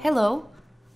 Hello,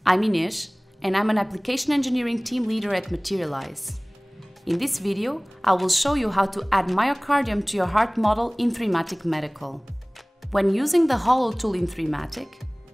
I'm Ines, and I'm an application engineering team leader at Materialise. In this video, I will show you how to add myocardium to your heart model in 3matic Medical. When using the Hollow tool in 3matic,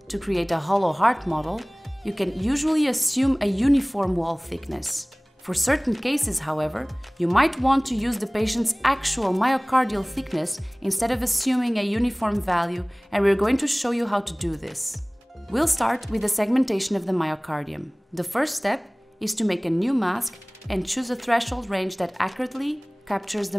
to create a hollow heart model, you can usually assume a uniform wall thickness. For certain cases, however, you might want to use the patient's actual myocardial thickness instead of assuming a uniform value, and we're going to show you how to do this. We'll start with the segmentation of the myocardium. The first step is to make a new mask and choose a threshold range that accurately captures the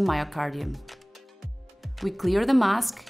myocardium. We clear the mask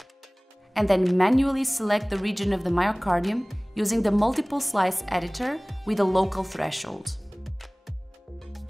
and then manually select the region of the myocardium using the multiple slice editor with a local threshold.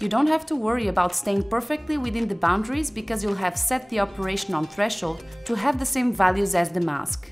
You don't have to worry about staying perfectly within the boundaries because you'll have set the operation on threshold to have the same values as the mask.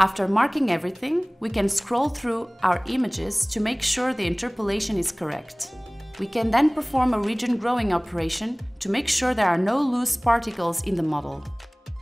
After marking everything, we can scroll through our images to make sure the interpolation is correct. We can then perform a region growing operation to make sure there are no loose particles in the model.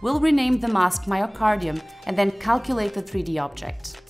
We'll rename the mask myocardium and then calculate the 3D object.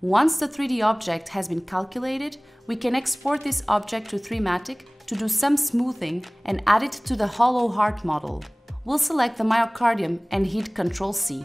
Once the 3D object has been calculated, we can export this object to 3matic to do some smoothing and add it to the hollow heart model. We'll select the myocardium and hit Ctrl C.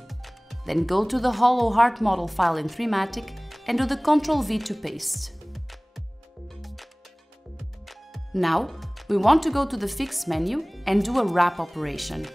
Then go to the hollow heart model file in 3matic and do the Ctrl V to paste. Now, we want to go to the Fix menu and do a wrap operation.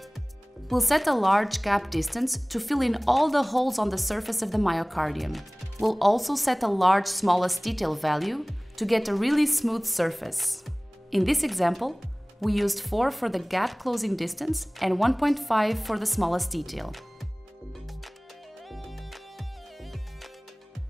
We'll set a large gap distance to fill in all the holes on the surface of the myocardium. We'll also set a large smallest detail value to get a really smooth surface. In this example, we used 4 for the gap closing distance and 1.5 for the smallest detail.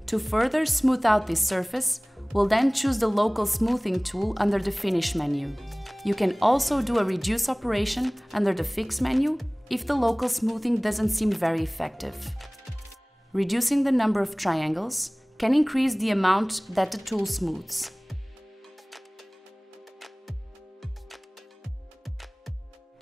To further smooth out this surface, we'll then choose the local smoothing tool under the Finish menu. You can also do a reduce operation under the Fix menu if the local smoothing doesn't seem very effective. Reducing the number of triangles can increase the amount that the tool smooths.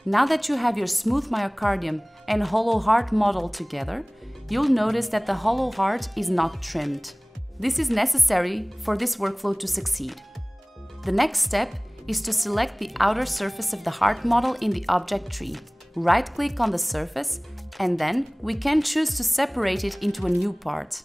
Now that you have your smooth myocardium and hollow heart model together, you'll notice that the hollow heart is not trimmed. This is necessary for this workflow to succeed. The next step is to select the outer surface of the heart model in the object tree. Right-click on the surface and then we can choose to separate it into a new part.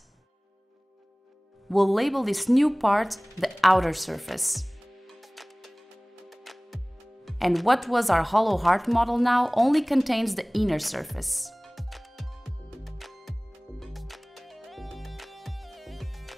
We'll label this new part the outer surface. And what was our hollow heart model now only contains the inner surface.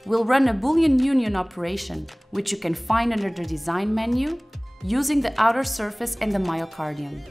We'll run a Boolean union operation, which you can find under the Design menu, using the outer surface and the myocardium.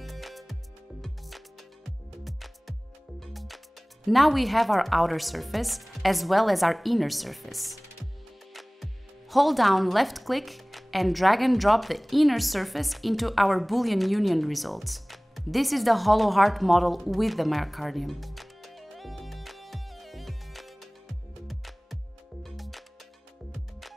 Now we have our outer surface as well as our inner surface. Hold down left click and drag and drop the inner surface into our Boolean union results. This is the hollow heart model with the myocardium.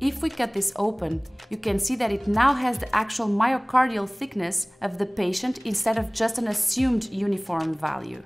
If we cut this open, you can see that it now has the actual myocardial thickness of the patient instead of just an assumed uniform value.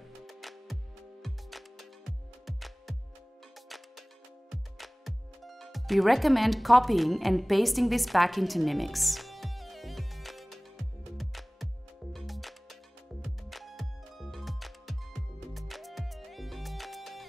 We recommend copying and pasting this back into Mimics.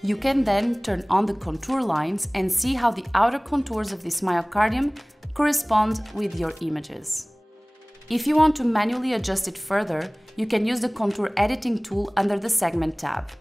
You can then turn on the contour lines and see how the outer contours of this myocardium correspond with your images. If you want to manually adjust it further, you can use the contour editing tool under the segment tab.